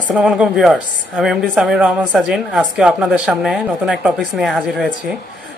আসসালামু আলাইকুম ভিউয়ার্স, আমি এমডি সামির রহমান সাজিন। আজকে আপনাদের সামনে নতুন এক টপিক নিয়ে হাজির হয়েছি।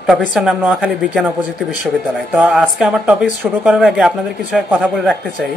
টপিকসটার নাম নোয়াখালী বিজ্ঞান ও প্রযুক্তি বিশ্ববিদ্যালয়। তো আজকে আমার টপিক শুরু করার আগে আপনাদের কিছু কথা বলে রাখতে চাই।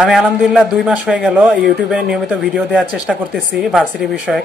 আমি আলহামদুলিল্লাহ দুই মাস হয়ে গেল, ইউটিউবে নিয়মিত ভিডিও দেওয়ার চেষ্টা করতেছি, ভার্সিটি বিষয়ে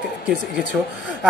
কিছু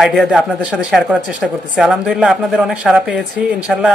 আইডিয়া আপনাদের সাথে শেয়ার করার চেষ্টা করতেছি। আলহামদুলিল্লাহ আপনাদের অনেক সারা পেয়েছি। ইনশাল্লাহ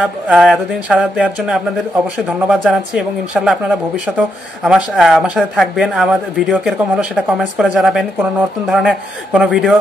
এতদিন সারা দেওয়ার জন্য আপনাদের অবশ্যই ধন্যবাদ জানাচ্ছি এবং ইনশাল্লাহ আপনারা ভবিষ্যতেও আমার আমার সাথে থাকবেন। আমার ভিডিও কীরকম হলো সেটা কমেন্টস করে জানাবেন। কোনো নতুন ধরনের কোনো ভিডিও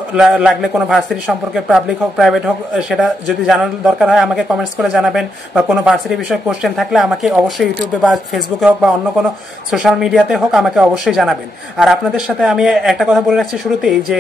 লাগলে কোনো ভার্সিটি সম্পর্কে পাবলিক হোক প্রাইভেট হোক সেটা যদি জানার দরকার হয় আমাকে কমেন্টস করে জানাবেন। বা কোনো ভার্সিটি বিষয়ে কোশ্চেন থাকলে আমাকে অবশ্যই ইউটিউবে বা ফেসবুকে হোক বা অন্য কোনো সোশ্যাল মিডিয়াতে সাথে হোক, আমাকে অবশ্যই জানাবেন। আর আপনাদের সাথে আমি একটা কথা বলে রাখছি শুরুতেই, যে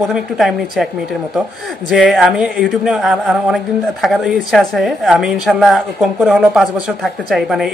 প্রথমে একটু টাইম নিচ্ছে, এক মিনিটের মতো। যে, আমি ইউটিউব নিয়ে অনেকদিন থাকার ইচ্ছা আছে। আমি ইনশাল্লাহ কম করে হলো পাঁচ বছর থাকতে চাই। মানে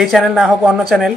এই চ্যানেল না হোক, অন্য চ্যানেল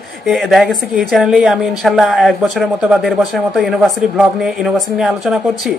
দেখা গেছে কি, এই চ্যানেলেই আমি ইনশাল্লাহ এক বছরের মতো বা দেড় বছরের মতো ইউনিভার্সিটি ব্লগ নিয়ে ইউনিভার্সিটি নিয়ে আলোচনা করছি।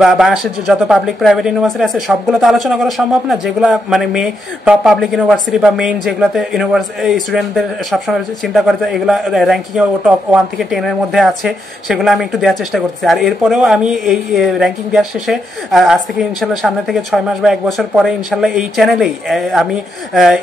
বা বাংলাদেশের যত পাবলিক প্রাইভেট ইউনিভার্সিটি আছে, সবগুলো তো আলোচনা করা সম্ভব না। যেগুলো মানে মে টপ পাবলিক ইউনিভার্সিটি বা মেইন যেগুলোতে ইউনিভার্সিটি স্টুডেন্টদের সবসময় চিন্তা করে এগুলো র্যাঙ্কিং ও টপ ওয়ান থেকে টেনের মধ্যে আছে, সেগুলো আমি একটু দেওয়ার চেষ্টা করতেছি। আর এরপরেও আমি এই র্যাঙ্কিং দেওয়ার শেষে আজ থেকে ইনশাল্লাহ সামনে থেকে ছয় মাস বা এক বছর পরে ইনশাল্লাহ এই চ্যানেলেই আমি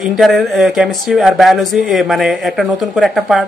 ইন্টারের কেমিস্ট্রি আর বায়োলজি মানে একটা নতুন করে একটা পার্ট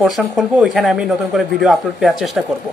পোর্শন খুলবো, ওইখানে আমি নতুন করে ভিডিও আপলোড দেওয়ার চেষ্টা করব।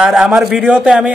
আর আমার ভিডিওতে আমি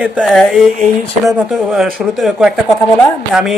এই ছিল নতুন শুরুতে কয়েকটা কথা বলা। আমি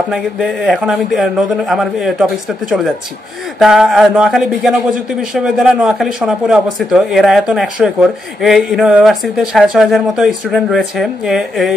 আপনাকে এখন আমি নতুন আমার টপিক্সটাতে চলে যাচ্ছি। তা নোয়াখালী বিজ্ঞান ও প্রযুক্তি বিশ্ববিদ্যালয় নোয়াখালী সোনাপুরে অবস্থিত এর আয়তন একশো একর। এই ইউনিভার্সিটিতে সাড়ে ছয় হাজার মতো স্টুডেন্ট রয়েছে।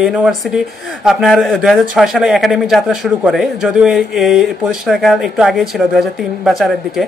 ইউনিভার্সিটি আপনার দুই সালে একাডেমি যাত্রা শুরু করে, যদিও এই প্রতিষ্ঠাকাল একটু আগেই ছিল, দুই বা চারের দিকে।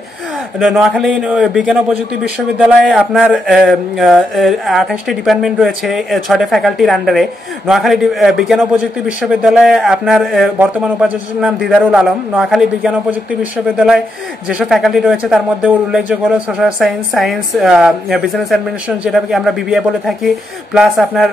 নোয়াখালী বিজ্ঞান ও প্রযুক্তি বিশ্ববিদ্যালয়ে আপনার আঠাশটি ডিপার্টমেন্ট রয়েছে ছয়টা ফ্যাকাল্টির আন্ডারে নোয়াখালী বিজ্ঞান ও প্রযুক্তি বিশ্ববিদ্যালয়ে আপনার বর্তমান উপাচার্যের নাম দিদারুল আলম। নোয়াখালী বিজ্ঞান ও প্রযুক্তি বিশ্ববিদ্যালয়ে যেসব ফ্যাকাল্টি রয়েছে, তার মধ্যে উল্লেখযোগ্য হল social science science science business administration যেটাকে আমরা বিবিএ বলে থাকি প্লাস আপনার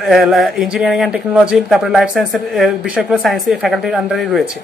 ইঞ্জিনিয়ারিং অ্যান্ড টেকনোলজি তারপরে লাইফ সায়েন্সের বিষয়গুলো সায়েন্স ফ্যাকাল্টির আন্ডারে রয়েছে।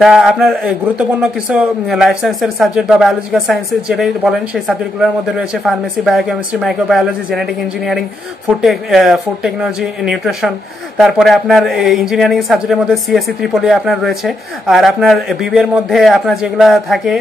তা আপনার গুরুত্বপূর্ণ কিছু লাইফ সায়েন্সের সাবজেক্ট বা বায়োলজিক্যাল সায়েন্সের যেটাই বলেন, সেই সাবজেক্টগুলোর মধ্যে রয়েছে pharmacy biochemistry microbiology genetic engineering food tech food technology nutrition তারপরে আপনার ইঞ্জিনিয়ারিং সাবজেক্টের মধ্যে সিএসসি ত্রিপলি আপনার রয়েছে। আর আপনার বিবিএর মধ্যে আপনার যেগুলো থাকে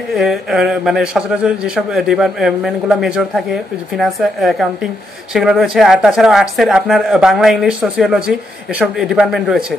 মানে সচরাচর যেসব ডিপার্টমেন্টগুলো মেজর থাকে ফিনান্স অ্যাকাউন্টিং সেগুলো রয়েছে। আর তাছাড়াও আর্টসের আপনার বাংলা, ইংলিশ সোসিওলজি এসব ডিপার্টমেন্ট রয়েছে।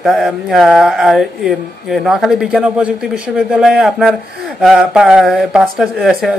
নোয়াখালী বিজ্ঞান ও প্রযুক্তি বিশ্ববিদ্যালয়ে আপনার পাঁচটা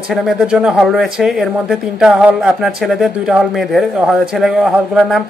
ছেলে মেয়েদের জন্য হল রয়েছে। এর মধ্যে তিনটা হল আপনার ছেলেদের, দুইটা হল মেয়েদের। ছেলে হলগুলোর নাম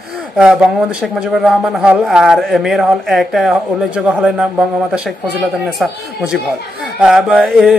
বঙ্গবন্ধু শেখ মুজিবুর রহমান হল আর মেয়ের হল একটা উল্লেখযোগ্য হলের নাম বঙ্গমাতা শেখ ফজিলতনেসা মুজিব হল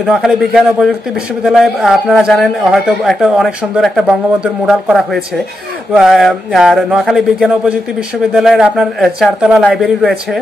নোয়াখালী বিজ্ঞান ও প্রযুক্তি বিশ্ববিদ্যালয়ে আপনারা জানেন, হয়তো একটা অনেক সুন্দর একটা বঙ্গবন্ধুর মুরাল করা হয়েছে। আর নোয়াখালী বিজ্ঞান ও প্রযুক্তি বিশ্ববিদ্যালয়ের আপনার চারতলা লাইব্রেরি রয়েছে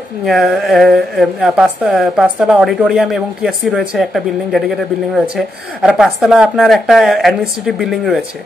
পাঁচতলা অডিটোরিয়াম এবং টিএসসি রয়েছে, একটা বিল্ডিং, ডেডিকেটেড বিল্ডিং রয়েছে, আর পাঁচতলা আপনার একটা অ্যাডমিনিস্ট্রেটিভ বিল্ডিং রয়েছে।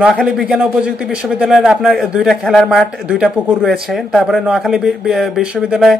নোয়াখালী বিজ্ঞান ও প্রযুক্তি বিশ্ববিদ্যালয়ের আপনার দুইটা খেলার মাঠ, দুইটা পুকুর রয়েছে, তারপরে নোয়াখালী বিশ্ববিদ্যালয়ে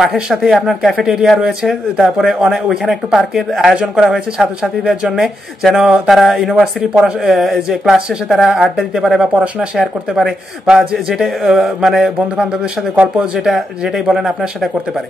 মাঠের সাথে আপনার ক্যাফেটেরিয়া রয়েছে, তারপরে অনেক ওইখানে একটু পার্কের আয়োজন করা হয়েছে ছাত্রছাত্রীদের জন্য, যেন তারা ইউনিভার্সিটি যে ক্লাস শেষে তারা আড্ডা দিতে পারে বা পড়াশোনা শেয়ার করতে পারে বা যেটা মানে বন্ধু বান্ধবদের সাথে গল্প যেটা, যেটাই বলেন আপনার সেটা করতে পারে।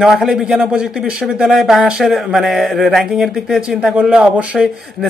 নোয়াখালী বিজ্ঞান ও প্রযুক্তি বিশ্ববিদ্যালয়ে বাংলাদেশের মানে র্যাঙ্কিং এর দিক থেকে চিন্তা করলে অবশ্যই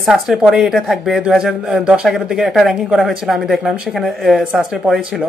শাস্ত্রের পরে এটা থাকবে। দুই হাজার দশ এগারোর দিকে একটা র্যাঙ্কিং করা হয়েছিল, আমি দেখলাম, সেখানে শাস্ত্রের পরেই ছিল।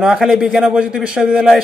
নোয়াখালী বিজ্ঞান ও প্রযুক্তি বিশ্ববিদ্যালয়ে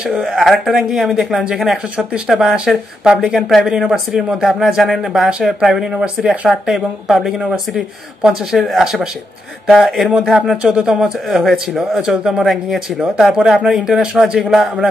আরেকটা র্যাঙ্কিং আমি দেখলাম, যেখানে একশো ছত্রিশটা বাংলাদেশের পাবলিক অ্যান্ড প্রাইভেট ইউনিভার্সিটির মধ্যে আপনারা জানেন, বাংলাদেশের প্রাইভেট ইউনিভার্সিটি একশো আটটা এবং পাবলিক ইউনিভার্সিটি পঞ্চাশের আশেপাশে। তা এর মধ্যে আপনার চোদ্দতম হয়েছিল চোদ্দতম র্যাঙ্কিং এ ছিল। তারপরে আপনার ইন্টারন্যাশনাল যেগুলো, আমরা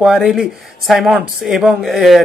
কোয়ারেলি সাইমন্ডস এবং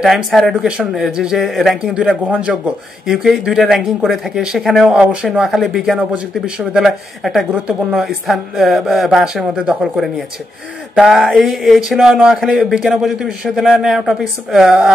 টাইমস হায়ার এডুকেশন যে যে র্যাঙ্কিং দুইটা গ্রহণযোগ্য ইউকে দুইটা র্যাঙ্কিং করে থাকে। সেখানেও অবশ্যই নোয়াখালী বিজ্ঞান ও প্রযুক্তি বিশ্ববিদ্যালয় একটা গুরুত্বপূর্ণ স্থান বাংলাদেশের মধ্যে দখল করে নিয়েছে। তা এই এই ছিল নোয়াখালী বিজ্ঞান ও প্রযুক্তি বিশ্ববিদ্যালয় নেওয়া টপিক্স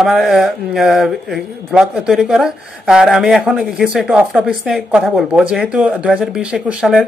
আমার ব্লগ তৈরি করা। আর আমি এখন কিছু একটু অফ টপিক্স নিয়ে কথা বলব। যেহেতু দু হাজার বিশ একুশ সালের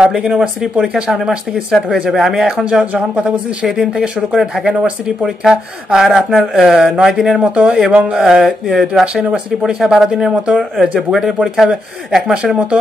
পাবলিক ইউনিভার্সিটি পরীক্ষা সামনের মাস থেকে স্টার্ট হয়ে যাবে। আমি এখন যখন কথা বলছি সেই দিন থেকে শুরু করে ঢাকা ইউনিভার্সিটি পরীক্ষা আর আপনার নয় দিনের মতো এবং রাজশাহী ইউনিভার্সিটি পরীক্ষা বারো দিনের মতো যে বুয়েটের পরীক্ষা, এক মাসের মতো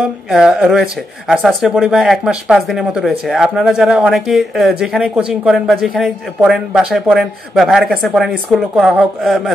রয়েছে। আর শাস্ত্রীয় পরীক্ষা এক মাস পাঁচ দিনের মতো রয়েছে। আপনারা যারা অনেকে যেখানে কোচিং করেন বা যেখানে পড়েন, বাসায় পড়েন বা ভাইয়ের কাছে পড়েন স্কুল হোক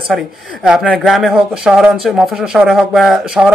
সরি আপনার গ্রামে হোক শহর অঞ্চল মফসল শহরে হোক বা শহর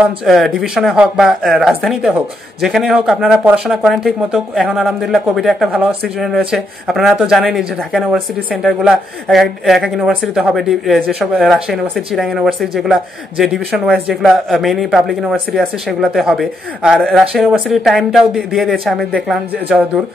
ডিভিশনে হোক বা রাজধানীতে হোক যেখানে হোক আপনারা পড়াশোনা করেন ঠিক মতো এখন আলহামদুলিল্লাহ কোভিডে একটা ভালো সিচুয়েশন রয়েছে। আপনারা তো জানেনই যে ঢাকা ইউনিভার্সিটি সেন্টারগুলো এক এক ইউনিভার্সিটিতে হবে। যেসব রাজশাহী ইউনিভার্সিটি চিরাং ইউনিভার্সিটি যেগুলো, যে ডিভিশন ওয়াইজ যেগুলো মেইনলি পাবলিক ইউনিভার্সিটি আছে, সেগুলোতে হবে। আর রাজশাহী ইউনিভার্সিটির টাইমটাও দিয়ে দিয়েছে, আমি দেখলাম যতদূর।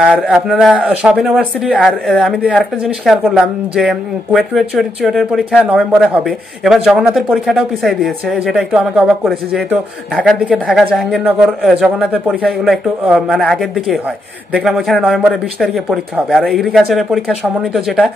আর আপনারা সব ইউনিভার্সিটি আর আমি আরেকটা জিনিস খেয়াল করলাম যে কুয়েট টুয়েট চুয়েটের পরীক্ষা নভেম্বরে হবে। এবার জগন্নাথের পরীক্ষাটাও পিছাই দিয়েছে, যেটা একটু আমাকে অবাক করেছে। যেহেতু ঢাকার দিকে ঢাকা, জাহাঙ্গীরনগর জগন্নাথের পরীক্ষা এগুলো একটু মানে আগের দিকেই হয়। দেখলাম ওইখানে নভেম্বরের বিশ তারিখে পরীক্ষা হবে। আর এগ্রিকালচারের পরীক্ষা সমন্বিত যেটা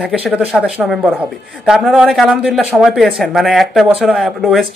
থাকে সেটা তো সাতাশ নভেম্বর হবে। তা আপনারা অনেক আলহামদুলিল্লাহ সময় পেয়েছেন। মানে একটা বছর ওয়েস্ট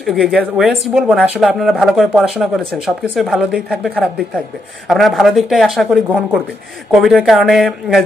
ওয়েস্ট বলব না, আসলে আপনারা ভালো করে পড়াশোনা করেছেন। সবকিছু ভালো দিক থাকবে, খারাপ দিক থাকবে। আপনারা ভালো দিকটাই আশা করি গ্রহণ করবেন। কোভিডের কারণে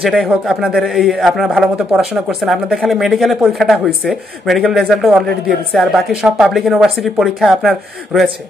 যেটাই হোক, আপনাদের এই, আপনারা ভালো মতো পড়াশোনা করছেন। আপনাদের খালি মেডিকেলের পরীক্ষাটা হয়েছে মেডিকেল রেজাল্টও অলরেডি দিয়ে দিচ্ছে। আর বাকি সব পাবলিক ইউনিভার্সিটির পরীক্ষা আপনার রয়েছে।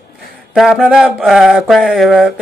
তা আপনারা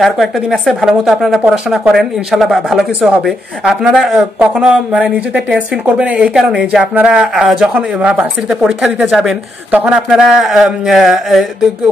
আর কয়েকটা দিন আছে, ভালো মতো আপনারা পড়াশোনা করেন, ইনশাল্লাহ ভালো কিছু হবে। আপনারা কখনো মানে নিজেদের টেন্স ফিল করবেন এই কারণে যে আপনারা যখন ভার্সিটিতে পরীক্ষা দিতে যাবেন, তখন আপনারা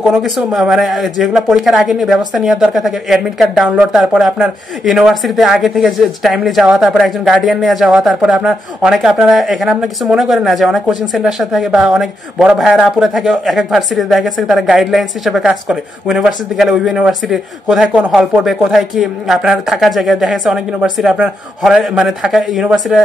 কোনো কিছু মানে যেগুলো পরীক্ষার আগে নিয়ে ব্যবস্থা নেওয়ার দরকার থাকে অ্যাডমিট কার্ড ডাউনলোড তারপরে আপনার ইউনিভার্সিটিতে আগে থেকে টাইমলি যাওয়া, তারপরে একজন গার্ডিয়ান নিয়ে যাওয়া, তারপরে আপনার, অনেকে আপনারা, এখানে আপনার কিছু মনে করেন না যে, অনেক কোচিং সেন্টার সাথে থাকে বা অনেক বড় ভাইয়ারা আপুরে থাকে, এক এক ভার্সিটিতে দেখা গেছে তারা গাইডলাইন্স হিসেবে কাজ করে। ইউনিভার্সিটি গেলে ওই ইউনিভার্সিটি কোথায় কোন হল পড়বে, কোথায় কি আপনার থাকার জায়গায় দেখা যাচ্ছে অনেক ইউনিভার্সিটি আপনার হলে মানে থাকা ইউনিভার্সিটি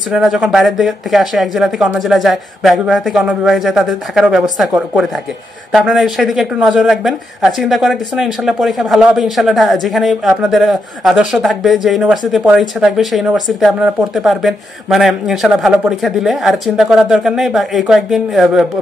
স্টুডেন্টরা যখন বাইরের থেকে আসে, এক জেলা থেকে অন্য জেলায় যায় বা এক বিভাগ থেকে অন্য বিভাগে যায়, তাদের থাকারও ব্যবস্থা করে থাকে। তো আপনারা সেই দিকে একটু নজর রাখবেন। আর চিন্তা করার কিছু না ইনশাল্লাহ পরীক্ষা ভালো হবে, ইনশাল্লাহ যেখানে আপনাদের আদর্শ থাকবে, যে ইউনিভার্সিটিতে পড়ার ইচ্ছা থাকবে, সেই ইউনিভার্সিটিতে আপনারা পড়তে পারবেন। মানে ইনশাল্লাহ ভালো পরীক্ষা দিলে। আর চিন্তা করার দরকার নেই, বা এই কয়েকদিন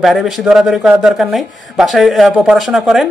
বাইরে বেশি দৌড়াদৌড়ি করার দরকার নেই। বাসায় পড়াশোনা করেন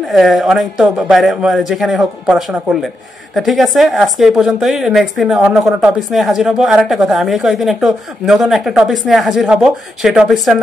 অনেক তো বাইরে যেখানে হোক পড়াশোনা করলেন। তা ঠিক আছে, আজকে এই পর্যন্তই। নেক্সট দিন অন্য কোনো টপিক্স নিয়ে হাজির হব। আর একটা কথা, আমি এই কয়েকদিন একটু নতুন একটা টপিক্স নিয়ে হাজির হব। সেই টপিক্সটা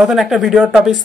নতুন একটা ভিডিও টপিক্স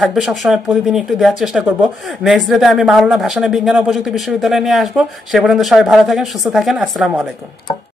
থাকবে সবসময় প্রতিদিন একটু দেওয়ার চেষ্টা করব। নেক্সট ডেতে আমি মাওলানা ভাষণে বিজ্ঞান ও প্রযুক্তি বিশ্ববিদ্যালয়ে নিয়ে আসব। সে পর্যন্ত সবাই ভালো থাকেন, সুস্থ থাকেন। আসসালামু আলাইকুম।